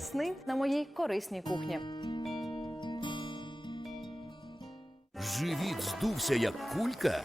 Сни на моїй корисній кухні. Живіт здувся, як кулька,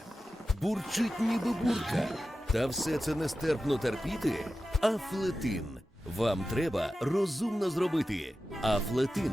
бурчить ніби бурка. Та все це нестерпно терпіти. Афлетин. Вам треба розумно зробити. Афлетин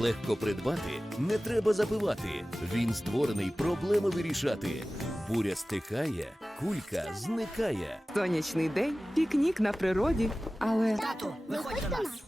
легко придбати, не треба запивати. Він створений проблеми вирішати. Буря стихає, кулька зникає. Сонячний день, пікнік на природі. Але Тату, виходь до нас.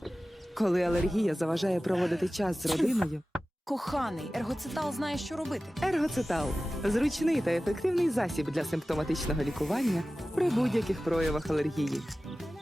Коли алергія заважає проводити час з родиною, Коханий, ергоцитал знає, що робити. ергоцитал зручний та ефективний засіб для симптоматичного лікування при будь-яких проявах алергії.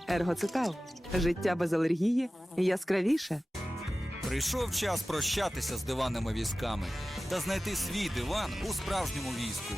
Ергоцитал життя без алергії яскравіше. Прийшов час прощатися з диванними візками та знайти свій диван у справжньому війську.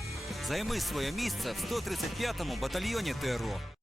Займи своє місце в 135-му батальйоні ТРО.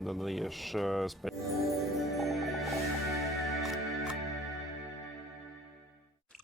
Додаєш е, спе-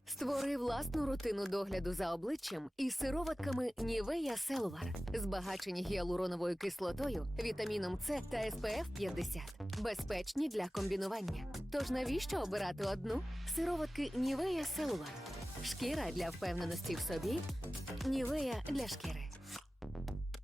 Створи власну рутину догляду за обличчям із сироватками Нівея Селувар, збагачені гіалуроновою кислотою, вітаміном С та СПФ 50. Безпечні для комбінування. Тож навіщо обирати одну? Сироватки Нівея Селувар. Шкіра для впевненості в собі. Нівея для шкіри.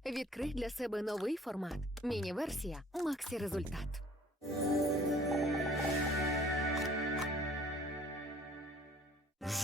Відкрий для себе новий формат. Міні-версія Максі Результат.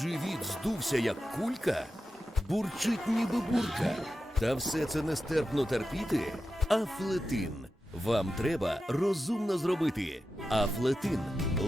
Живіт здувся, як кулька, бурчить ніби бурка. Та все це нестерпно терпіти. Афлетин. Вам треба розумно зробити. Афлетин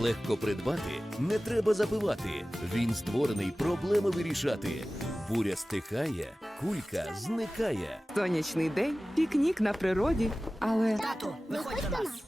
легко придбати, не треба запивати. Він створений проблеми вирішати. Буря стихає, кулька зникає. Сонячний день, пікнік на природі. Але Тату, виходь до нас.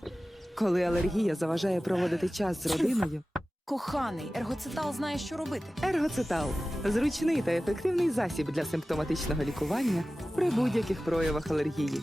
коли алергія заважає проводити час з родиною, Коханий, ергоцитал знає, що робити. ергоцитал зручний та ефективний засіб для симптоматичного лікування при будь-яких проявах алергії.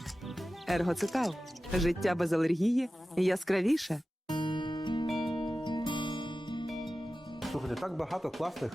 Ергоцитал життя без алергії яскравіше. Слухайте, так багато класних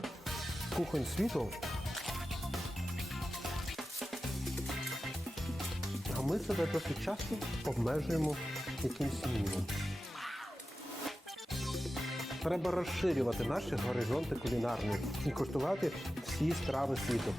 кухонь світу. Ми себе досить часто обмежуємо якимсь мінімумом. Треба розширювати наші горизонти кулінарні і куштувати всі страви світу.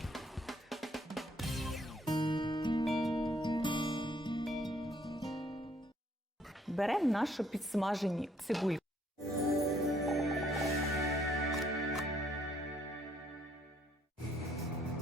Беремо нашу підсмажені цибульку.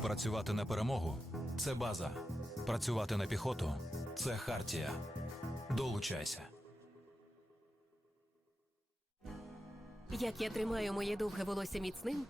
Працювати на перемогу це база. Працювати на піхоту це хартія. Долучайся. Як я тримаю моє довге волосся міцним?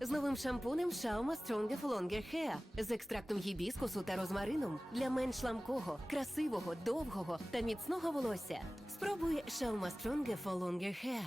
З новим шампунем Shauma Stronger Longer Hair з екстрактом гібіскусу та розмарином для менш ламкого, красивого, довгого та міцного волосся. Спробуй Shauma Stronger Longer Hair.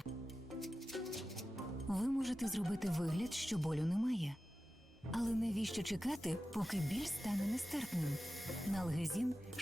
Ви можете зробити вигляд, що болю немає. Але навіщо чекати, поки біль стане нестерпним?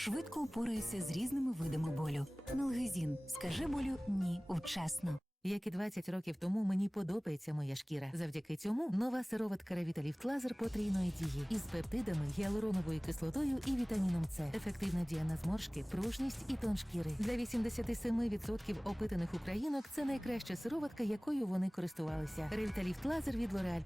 Швидко упорається з різними видами болю. Налгезін скажи болю ні вчасно. Як і 20 років тому мені подобається моя шкіра. Завдяки цьому нова сироватка Revitalift Laser потрійної дії із пептидами, гіалуроновою кислотою і вітаміном С. Ефективна дія на зморшки, пружність і тон шкіри. Для 87% опитаних українок це найкраща сироватка, якою вони користувалися. Revitalift Laser від L'Oréal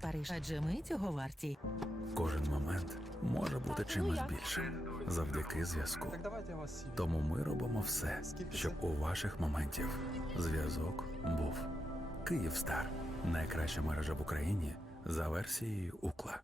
Paris. Адже ми цього варті. Кожен момент може бути чимось більшим завдяки зв'язку. Тому ми робимо все, щоб у ваших моментів зв'язок був. Київстар найкраща мережа в Україні за версією Укла.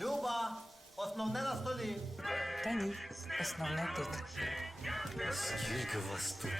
Люба, основне на столі. Та ні, основне тут. Скільки вас тут?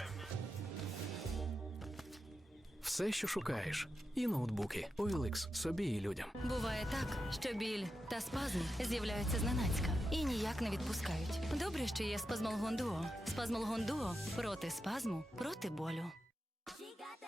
Все, що шукаєш, і ноутбуки, OLX, собі і людям. Буває так, що біль та спазм з'являються зненацька і ніяк не відпускають. Добре, що є спазмолгон дуо. Спазмолгон дуо проти спазму, проти болю.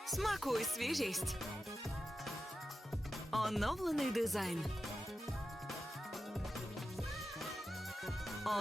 Смакуй свіжість. Оновлений дизайн.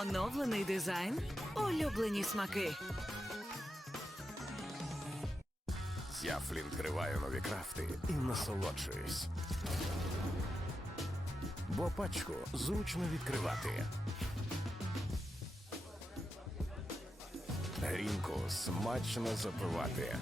Оновлений дизайн. Улюблені смаки. Я флінкриваю нові крафти і насолоджуюсь. Бо пачку зручно відкривати. Грінку смачно запивати.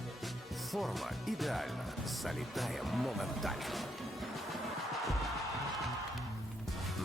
Форма ідеальна. Залітає моментально.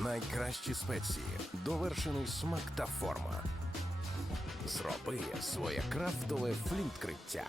Найкращі спеції, довершений смак та форма. Зроби своє крафтове флінткриття.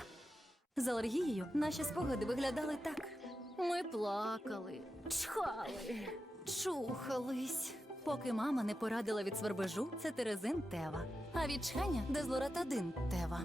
З алергією наші спогади виглядали так. Ми плакали, чхали, чухались. Поки мама не порадила від свербежу, це терезин Тева. А від чхання дезлоратадин Тева.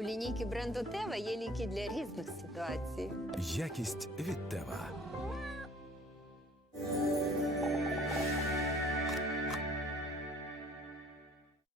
У лінійки бренду Тева є ліки для різних ситуацій. Якість від Тева.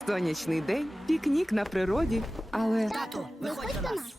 Сонячний день, пікнік на природі. Але Тату, виходь до нас.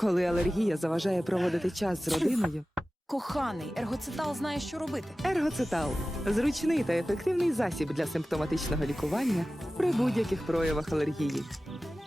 Коли алергія заважає проводити час з родиною, Коханий, ергоцитал знає, що робити. Ергоцитал зручний та ефективний засіб для симптоматичного лікування при будь-яких проявах алергії.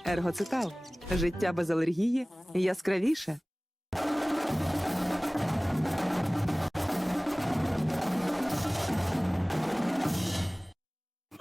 Ергоцитал життя без алергії яскравіше.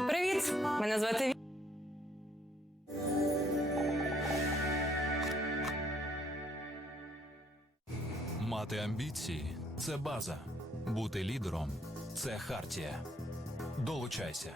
Привіт! Мене звати Мати амбіції це база. Бути лідером це хартія. Долучайся.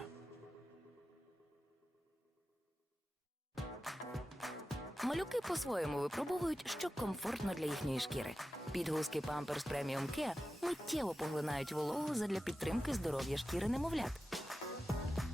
Малюки по-своєму випробовують, що комфортно для їхньої шкіри. Підгузки Pampers Premium Care миттєво поглинають вологу задля підтримки здоров'я шкіри немовлят.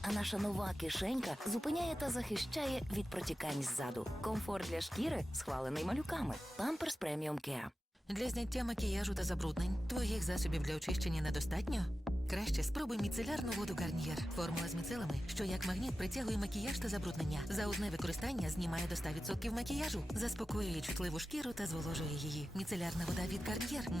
А наша нова кишенька зупиняє та захищає від протікань ззаду. Комфорт для шкіри схвалений малюками. Pampers Premium Care. Для зняття макіяжу та забруднень твоїх засобів для очищення недостатньо? Краще спробуй міцелярну воду Гарнієр. Формула з міцелами, що як магніт притягує макіяж та забруднення. За одне використання знімає до 100% макіяжу, заспокоює чутливу шкіру та зволожує її. Міцелярна вода від Гарнієр –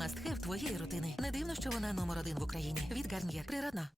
мастхев твоєї рутини. Не дивно, що вона номер один в Україні. Від Гарнієр. Природна.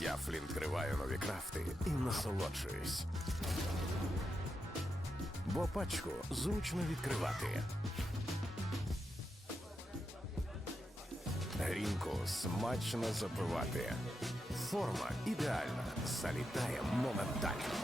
Я флінкриваю нові крафти і насолоджуюсь. Бо пачку зручно відкривати. Грінку смачно запивати. Форма ідеальна. Залітає моментально.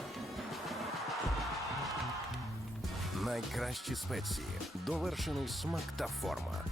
Найкращі спеції, довершений смак та форма.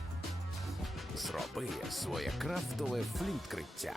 Зроби своє крафтове флінткриття.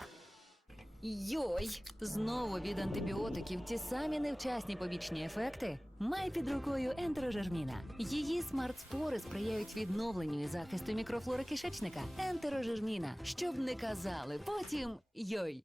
Йой! Знову від антибіотиків ті самі невчасні побічні ефекти. Май під рукою ентерожерміна. Її смарт-спори сприяють відновленню і захисту мікрофлори кишечника. Ентерожерміна. Щоб не казали, потім йой.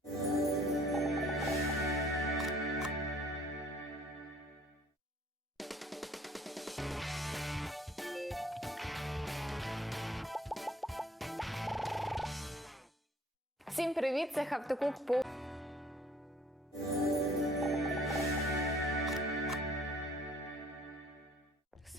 Всім привіт! Це Хавтокук по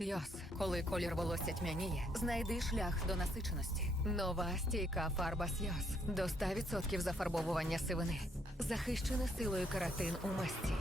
Сйоз, коли колір волосся тьмяніє, знайди шлях до насиченості. Нова стійка фарба Сйоз. До 100% зафарбовування сивини. Захищене силою каратин у масті.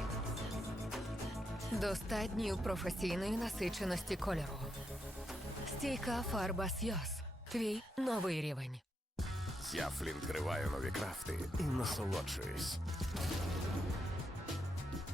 До 100 днів професійної насиченості кольору. Стійка фарба Сйоз. Твій новий рівень. Я флінкриваю нові крафти і насолоджуюсь.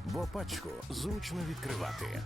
Бо пачку зручно відкривати.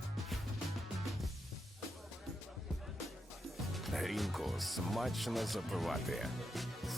Грінку смачно запивати.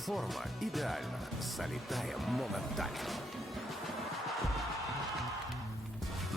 Форма ідеальна. Залітає моментально.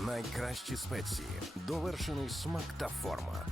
Найкращі спеції, довершений смак та форма.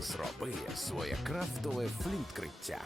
Зроби своє крафтове флінткриття.